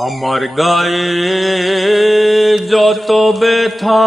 আমার গায়ে যত ব্যথা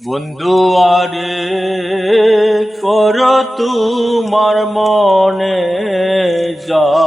বন্ধু আরে কর তোমার মনে জাহালো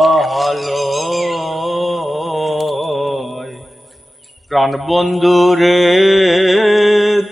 প্রাণ বন্ধু রে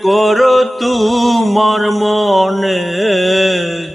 কর তোমার মনে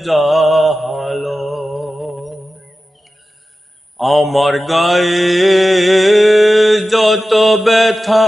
জাহালো। আমার গায়ে যত ব্যথা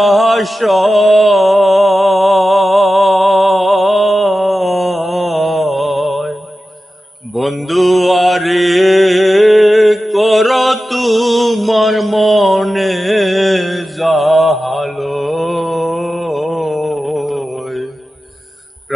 বন্ধু আরে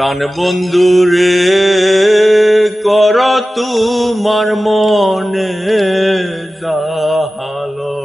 প্রাণ বন্ধু রে কর তোমার মনে জাহালো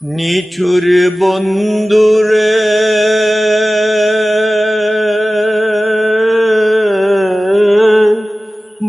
নিঠুর বন্ধুরে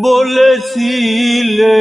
বলেছিলে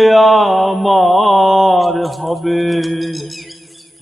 আমার হবে।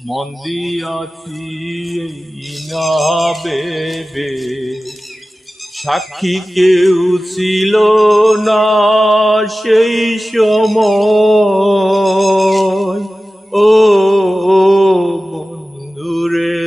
মন দিয়াছি না বেবে সাক্ষী কেউ ছিল না সেই সময়। ও বন্ধুরে,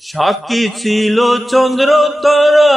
সাক্ষী ছিল চন্দ্র তারা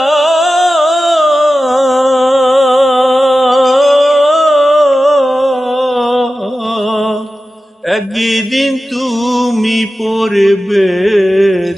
একদিন তুমি পড়বে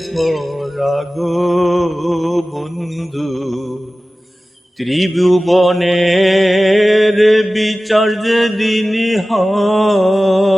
ধরা গো বন্ধু। ত্রিভুবনের বিচার যেদিন হয়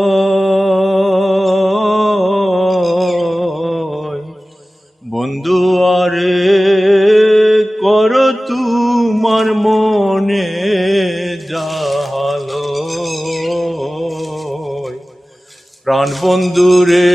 প্রাণ বন্ধু রে,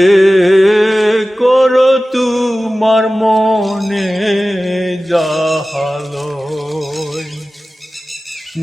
কর তোমার মনে জাহালো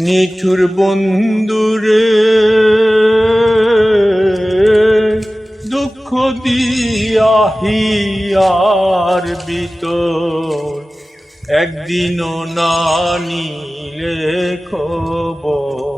নিঠুর বন্ধুরে দুঃখ দিয়া হিয়ার ভিতর। একদিনও না নিলে খবর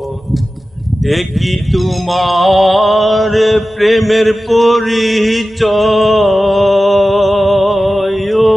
একই তোমার প্রেমের পরিচয়? ও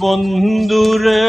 বন্ধুরে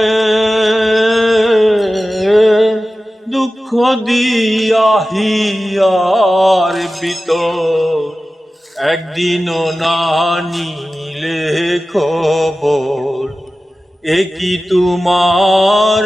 দুঃখ দিয়া হিয়ার ভিতর একদিনও না নিলে খবর। একই তোমার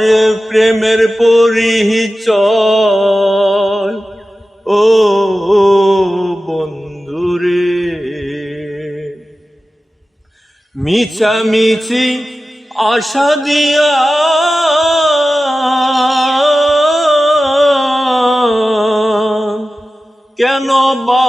প্রেমের পরিচয়? ও বন্ধুরে মিছামিছি আশা দিয়া কেন বা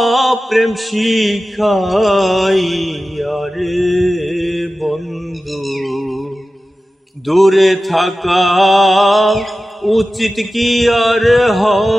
প্রেম শিখাই আরে দূরে থাকা উচিত কি আর হয়?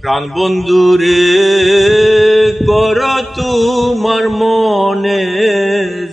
প্রাণ বন্ধু রে কর তোমার মনে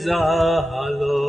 জাহালো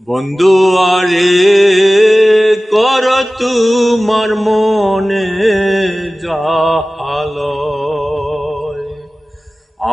বন্ধু আরে কর তোমার মনে জাহালো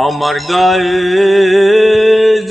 আমার গায়ে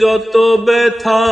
যত ব্যথা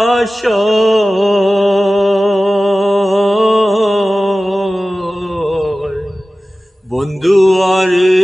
বন্ধু, আরে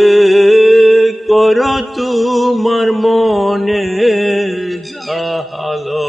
কর তোমার মনে জাহালো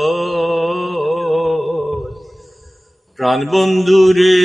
প্রাণ বন্ধু রে,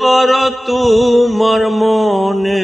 কর তোমার মনে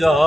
যা